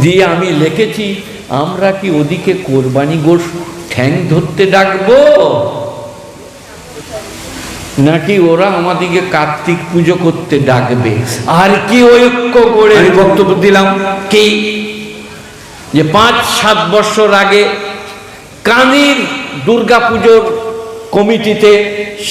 দিয়ে আমি লিখেছি আমরা কি ওদিকে কোরবানি গোশ ঠ্যাং ধরতে ডাকবো? নাকি ওরা আমাদিকে কার্তিক পুজো করতে ডাকবে? আর কি ঐক্য করে বক্তব্য দিলাম কি? যে পাঁচ সাত বছর আগে কানির দুর্গাপুজোর কমিটিতে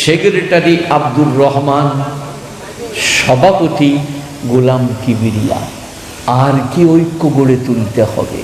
সেক্রেটারি আব্দুর রহমান সভাপতি গোলাম কিবিরিয়া। আর কি ঐক্য গড়ে তুলতে হবে?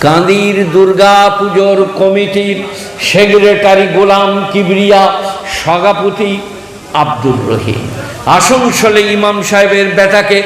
কাঁদির দুর্গা পুজোর কমিটির সেক্রেটারি গোলাম কিবরিয়া, সভাপতি আব্দুর রহিম। আসানসোলে ইমাম সাহেবের বেটাকে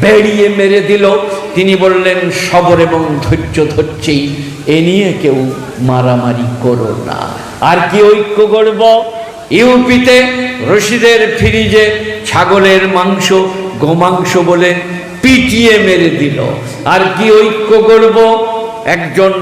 বেরিয়ে মেরে দিল। তিনি বললেন, সবর এবং ধৈর্য ধরছেই এ নিয়ে কেউ মারামারি করো না। আর কি ঐক্য করব ইউপিতে রশিদের ফ্রিজে ছাগলের মাংস, গোমাংস বলে পিটিয়ে মেরে দিল। আর কি ঐক্য করব? একজন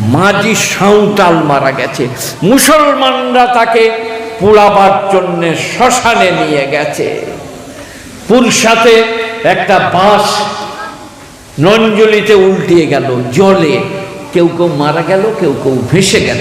মাঝি সাঁওতাল মারা গেছে। মুসলমানরা তাকে পোড়াবার জন্যে শ্মশানে নিয়ে গেছে। পুরসাতে একটা বাঁশ নঞ্জলিতে উল্টিয়ে গেল, জলে। কেউ কেউ মারা গেল, কেউ কেউ ভেসে গেল।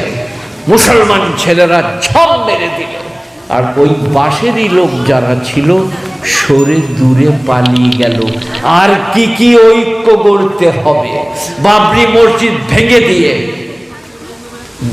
মুসলমান ছেলেরা ঝপ মেরে দিল। আর ওই বাঁশেরই লোক যারা ছিল, সরে দূরে পালিয়ে গেল। আর কি কি ঐক্য করতে হবে? বাবরি মসজিদ ভেঙে দিয়ে।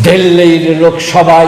দিল্লির লোক সবাই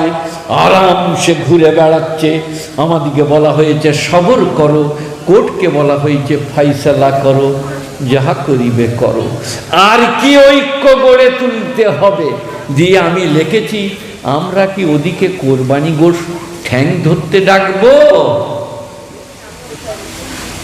আরামসে ঘুরে বেড়াচ্ছে। আমাদিকে বলা হয়েছে, সবর করো। কোর্টকে বলা হয়েছে ফাইসলা করো। যাহা করিবে করো। আর কি ঐক্য গড়ে তুলতে হবে? দিয়ে আমি লিখেছি, আমরা কি ওদিকে কোরবানি গোশ ঠ্যাং ধরতে ডাকবো?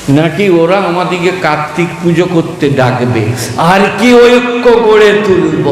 নাকি ওরা আমাদিকে কার্তিক পুজো করতে ডাকবে? আর কি ঐক্য গড়ে তুলব?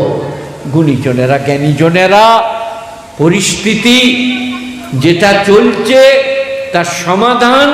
গুণীজনেরা, জ্ঞানীজনেরা, পরিস্থিতি যেটা চলছে, তার সমাধান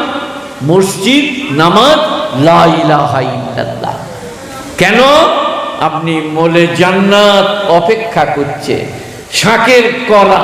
মসজিদ, নামাজ, লা ইলাহা কেন? আপনি মোলে জান্নাত অপেক্ষা করছে, শাকের করা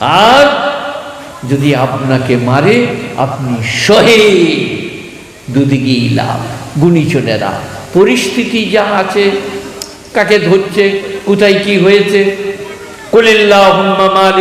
আর যদি আপনাকে মারে, আপনি শহীদ দুদিকেই লাভ। গুণীজনেরা, পরিস্থিতি যা আছে, কাকে ধরছে, কোথায় কি হয়েছে? তোমার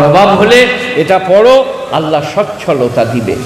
অভাব হলে এটা পড়ো, আল্লাহ সচ্ছলতা দিবে।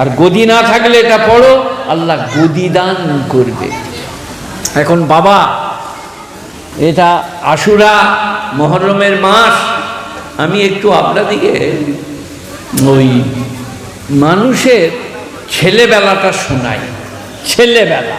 আর গদি না থাকলে এটা পড়ো, আল্লাহ গদি দান করবে। এখন বাবা, এটা আশুরা মহরমের মাস, আমি একটু আপনাদিকে ওই মানুষের ছেলেবেলাটা শোনাই, ছেলেবেলা।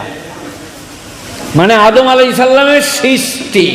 মানে আদম আলাই সাল্লামের সৃষ্টি,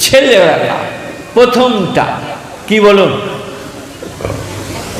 ছেলেবেলা, প্রথমটা। কি বলুন?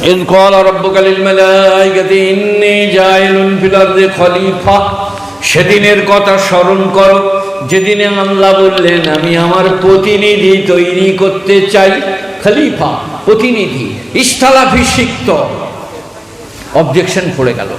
إذ قال ربك للملائكة إني جاعل في الأرض خليفة সেদিনের কথা স্মরণ করো যেদিনে আল্লাহ বললেন আমি আমার প্রতিনিধি তৈরি করতে চাই খলিফা প্রতিনিধি ইস্তালাভিষিক্ত অবজেকশন পড়ে গেল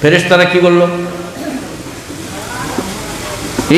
ফেরেশতারা কি বলল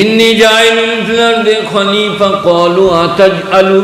ইন্নি জাইলুন ফিল আরদি খলিফা ক্বালু আতাজআলু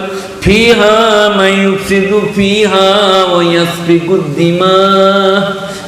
ইউফসিদু ফিহা ওয়া ইয়াসফিকু দিমা।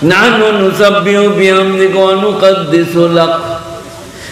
নাহনু নুসাব্বিহু বিহামদিকা ওয়া নুকাদ্দিসু লাক।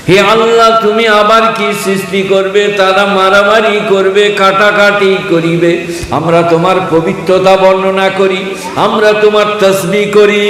হে আল্লাহ, তুমি আবার কি সৃষ্টি করবে? তারা মারামারি করবে, কাটাকাটি করিবে। আমরা তোমার পবিত্রতা বর্ণনা করি, আমরা তোমার তসবি করি।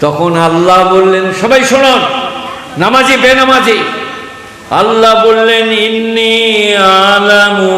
তখন আল্লাহ বললেন, সবাই শোনান নামাজি, বেনামাজি। আল্লাহ বললেন, ইন্নি আলামু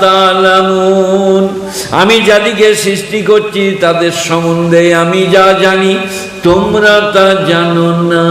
তালামুন। আমি যাদিকে সৃষ্টি করছি, তাদের সম্বন্ধে আমি যা জানি, তোমরা তা জানো না।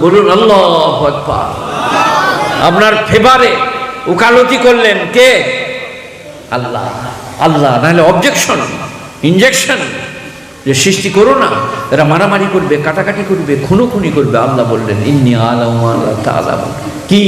বলুন, আল্লাহ আপনার ফেভারে উকালতি করলেন কে? আল্লাহ। আল্লাহ, নাহলে অবজেকশন ইনজেকশন যে সৃষ্টি করো না, এরা মারামারি করবে, কাটাকাটি করবে, খুনোখুনি করবে। আল্লাহ বললেন, ইন্নি আলাম আল্লাহ তালাম কি?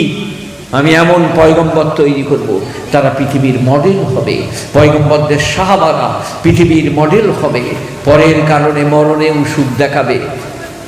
আমি এমন পয়গম্বর তৈরি করব, তারা পৃথিবীর মডেল হবে। পয়গম্বরদের সাহাবারা পৃথিবীর মডেল হবে। পরের কারণে মরণেও সুখ দেখাবে।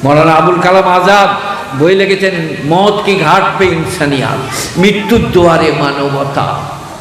মরানা আবুল কালাম আজাদ বই লেগেছেন মত কি ঘাট পে ইনসানিয়াত? মৃত্যুর দুয়ারে মানবতা।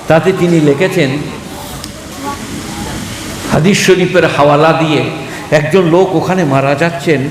তাতে তিনি লিখেছেন, হাদিস শরীফের হাওয়ালা দিয়ে একজন লোক ওখানে মারা যাচ্ছেন।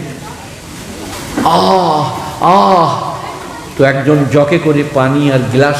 আহ আহ। তো একজন জকে করে পানি আর গ্লাস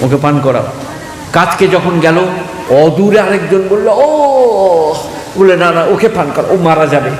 ওকে পান করা কাজকে যখন গেল অদূরে আরেকজন বলল ও! বলে না না ওকে পান করা ও মারা যাবে।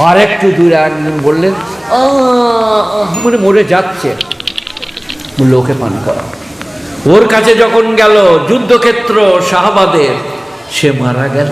আর একটু দূরে একজন বললেন "আহ, মানে মরে যাচ্ছে। বলল ওকে পান করা। ওর কাছে যখন গেল যুদ্ধক্ষেত্র শাহবাদের সে মারা গেল।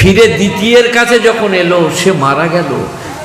ফিরে দ্বিতীয়ের কাছে যখন এলো, সে মারা গেল।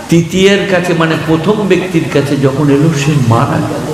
তৃতীয়ের কাছে মানে প্রথম ব্যক্তির কাছে যখন এলো, সে মারা গেল।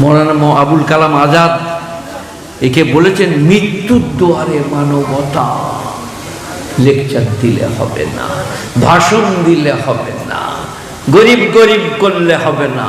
মৌলানা আবুল কালাম আজাদ একে বলেছেন, মৃত্যুর দুয়ারে মানবতা, লেকচার দিলে হবে না, ভাষণ দিলে হবে না, গরিব গরিব করলে হবে না।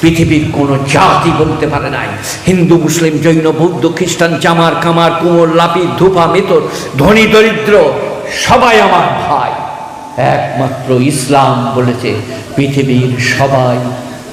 পৃথিবীর কোনো জাতি বলতে পারে নাই। হিন্দু, মুসলিম, জৈন, বৌদ্ধ, খ্রিস্টান চামার কামার, কুমোর, লাপি, ধূপা মিতর ধনী, দরিদ্র সবাই আমার ভাই। একমাত্র ইসলাম বলেছে পৃথিবীর সবাই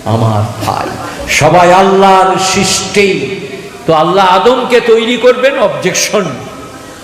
আমার ভাই। সবাই আল্লাহর সৃষ্টি। তো আল্লাহ আদমকে তৈরি করবেন অবজেকশন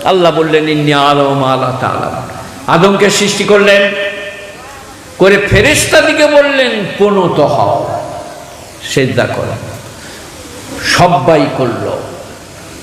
আল্লাহ বললেন, ইন্নি আলম আল্লাহ তালাম আদমকে সৃষ্টি করলেন, করে ফেরেস্তা দিকে বললেন পণত হও। সেদ্ধা করো সবাই করল,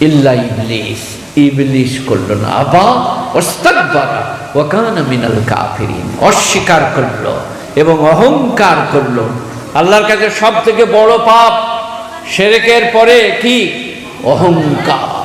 ইল্লা ইবলিস। ইবলিস করল না। আবা ওস্তাকবারা ওয়াকানা মিনাল কাফিরিন, অস্বীকার করল এবং অহংকার করল। আল্লাহর কাছে সব থেকে বড় পাপ সেরেকের পরে কি? অহংকার।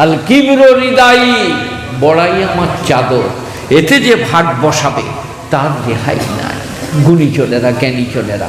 আল কিবর হৃদায়ী বড়াই আমার চাদর। এতে যে ভাগ বসাবে, তার রেহাই নাই। গুণী চলেরা জ্ঞানী চলেরা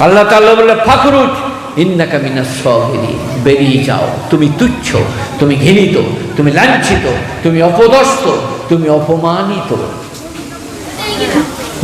আল্লাহ তাল্লাহ বলে ফাকরুজ ইন্নাকা মিনা বেরিয়ে যাও। তুমি তুচ্ছ, তুমি ঘৃণিত, তুমি লাঞ্ছিত, তুমি অপদস্থ, তুমি অপমানিত।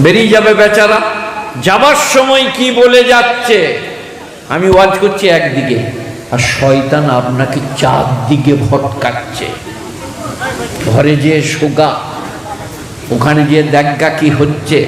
বেরিয়ে যাবে বেচারা। যাবার সময় কি বলে যাচ্ছে? আমি ওয়াজ করছি একদিকে, আর শয়তান আপনাকে চারদিকে ভটকাচ্ছে ঘরে যে শোগা, ওখানে গিয়ে দেখা কি হচ্ছে,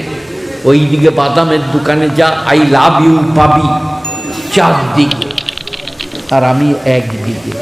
ওইদিকে বাদামের দোকানে যা, আই লাভ ইউ পাবি। চারদিকে, আর আমি একদিকে।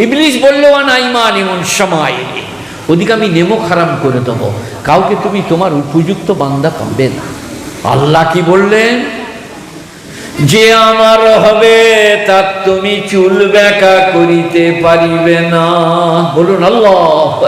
ইবলিশ বলল নাইমান এমন সময় ওদিকে আমি নেমো খারাম করে দেবো। কাউকে তুমি তোমার উপযুক্ত বান্দা পাবে না। আল্লাহ কি বললেন? যে আমার হবে, তার তুমি চুল বেকা করিতে পারিবে না। বলুন, আল্লাহ।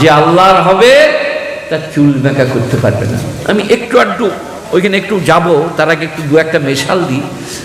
যে আল্লাহর হবে, তার চুল বেঁকা করতে পারবে না। আমি একটু আধটু ওইখানে একটু যাব, তার আগে একটু দু একটা মেশাল দিই।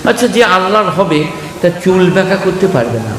আচ্ছা যে আল্লাহর হবে তার চুল বেঁকা করতে পারবে না।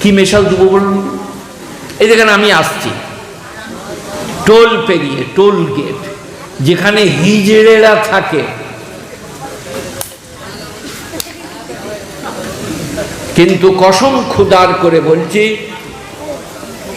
কি মেশাল দেবো বলুন? এই যেখানে আমি আসছি। টোল পেরিয়ে, টোল গেট, যেখানে হিজড়েরা থাকে। কিন্তু কসম খুদার করে বলছি,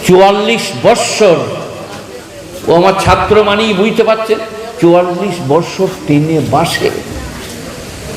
চুয়াল্লিশ বৎসর ও আমার ছাত্র মানেই বুঝতে পারছেন? চুয়াল্লিশ বৎসর টেনে বাসে।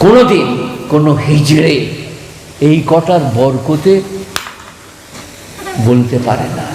কোনোদিন কোনো হিজড়ে এই কটার বরকতে বলতে পারে না।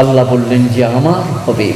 আল্লাহ বললেন যে আমার হবে,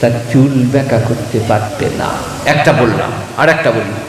তার চুল ব্যাকা করতে পারবে না। একটা বললাম আর একটা বললাম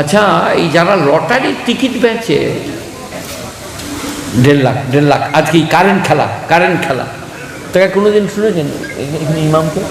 আচ্ছা এই যারা লটারির টিকিট বেচে, দেড় লাখ দেড় লাখ, আজকে কারেন্ট খেলা কারেন্ট খেলা। তাকে কোনোদিন শুনেছেন ইমামকে?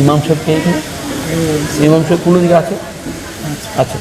ইমাম সাহেবকে এখানে? ইমাম সাহেব কোনো দিকে আছে? আচ্ছা।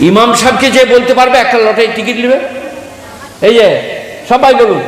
ইমাম সাহেবকে যে বলতে পারবে, একটা লটারি টিকিট নেবে। এই যে, সবাই বলুন।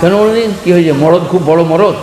কেন বলুন? কি হয়েছে? মরদ খুব বড় মরদ।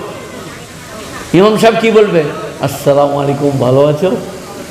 ইমাম সাহেব কি বলবে? আসসালামু আলাইকুম, ভালো আছো?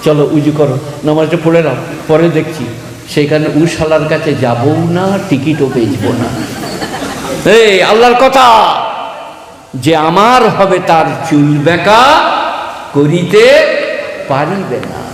চলো, উজু করো। নামাজটা পড়ে নাও, পরে দেখছি। সেখানে উশালার কাছে যাবও না, টিকিটও বেচবো না। এই, আল্লাহর কথা! যে আমার হবে তার চুল বেঁকা করিতে পারিবে না।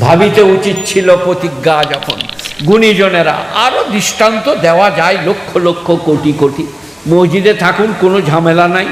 ভাবিতে উচিত ছিল প্রতিজ্ঞা যখন। গুণীজনেরা আরও দৃষ্টান্ত দেওয়া যায় লক্ষ লক্ষ কোটি কোটি। মসজিদে থাকুন, কোনো ঝামেলা নাই।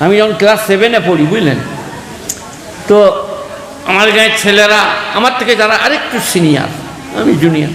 আমি যখন ক্লাস সেভেনে পড়ি, বুঝলেন? তো আমার গাঁয়ের ছেলেরা, আমার থেকে যারা আরেকটু সিনিয়র আমি জুনিয়র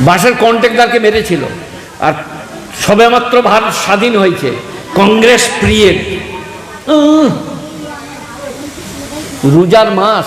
বাসের কন্ট্রাক্টারকে মেরেছিল। আর সবেমাত্র ভারত স্বাধীন হয়েছে। কংগ্রেস পিরিয়ড। রোজার মাস,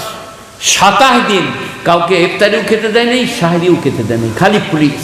সাতাশ দিন। কাউকে ইফতারিও খেতে দেয় নেই সাহারিও খেতে দেয় নেই। খালি পুলিশ।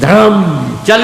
ধাম চল।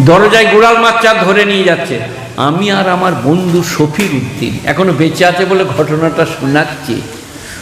দরজায় গোড়াল মাছ ধরে নিয়ে যাচ্ছে। আমি আর আমার বন্ধু শফির উদ্দিন। এখনও বেঁচে আছে বলে ঘটনাটা শোনাচ্ছি।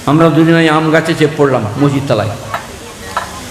আমরা দুজনে আম গাছে চেপ পড়লাম মসজিদ তলায়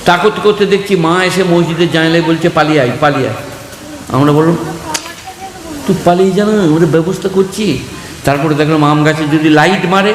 তাকত করতে দেখছি মা এসে মসজিদের জানলে বলছে, পালিয়ে আয় পালিয়ে আয়। আমরা বললাম, তুই পালিয়ে যা না ব্যবস্থা করছি। তারপরে দেখলাম আম গাছে যদি লাইট মারে,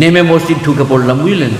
নেমে মসজিদ ঢুকে পড়লাম, বুঝলেন?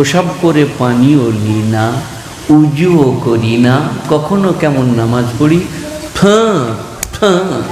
ওসব করে পানিও নি না, উজুও করি না, কখনো কেমন নামাজ পড়ি, ফাঁ ফাঁ।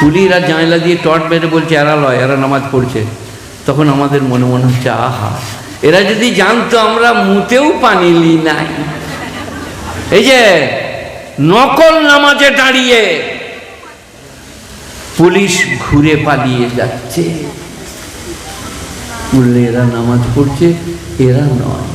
পুলিরা জানলা দিয়ে টর্চ মেরে বলছে, এরা লয়, এরা নামাজ পড়ছে। তখন আমাদের মনে মনে হচ্ছে, আহা, এরা যদি জানতো আমরা মুতেও পানি লি নাই। এই যে নকল নামাজে দাঁড়িয়ে পুলিশ ঘুরে পালিয়ে যাচ্ছে। বললে, এরা নামাজ পড়ছে, এরা নয়।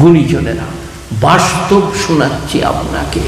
গুণীজনেরা, বাস্তব শোনাচ্ছি আপনাকে।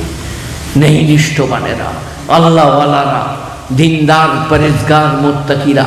নেই নিষ্ঠবানেরা আল্লাহওয়ালারা, দিনদার, পরেজগার, মোত্তাকিরা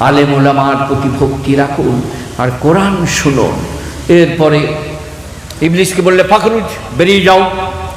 আলেম ওলামার প্রতি ভক্তি রাখুন আর কোরআন শুনুন। এরপরে ইবলিশকে বললে ফাকরুজ বেরিয়ে যাও।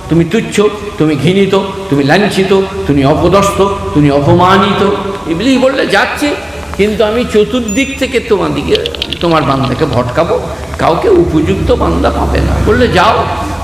তুমি তুচ্ছ, তুমি ঘৃণিত, তুমি লাঞ্ছিত, তুমি অপদস্থ, তুমি অপমানিত। এগুলি বললে যাচ্ছে, কিন্তু আমি চতুর্দিক থেকে তোমার দিকে তোমার বান্দাকে ভটকাবো। কাউকে উপযুক্ত বান্দা পাবে না। বললে যাও,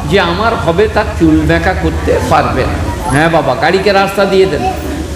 যে আমার হবে তার চুল বেঁকা করতে পারবে না। হ্যাঁ বাবা, গাড়িকে রাস্তা দিয়ে দেন,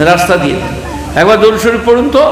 রাস্তা দিয়ে দেন। একবার দোল শরীফ পড়ুন তো।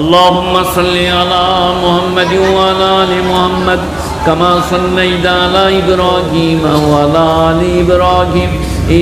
আল্লাহুম্মা সাল্লি আলা মুহাম্মাদি ওয়া আলা আলি মুহাম্মাদ। কামা সাল্লাইতা আলা ইব্রাহিম ওয়া আলা আলি ইব্রাহিম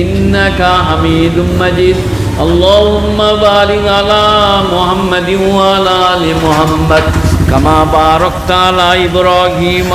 ইন্নাকা হামিদুম মাজিদ اللهم بارك على محمد وعلى ال محمد كما باركت على ابراهيم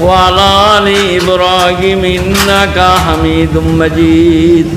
وعلى ال ابراهيم انك حميد مجيد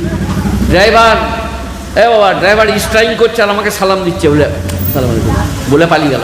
ড্রাইভার এ বাবা ড্রাইভার স্ট্রাইং করছে আর আমাকে সালাম দিচ্ছে বলে সালাম আলাইকুম বলে পালিয়ে গেল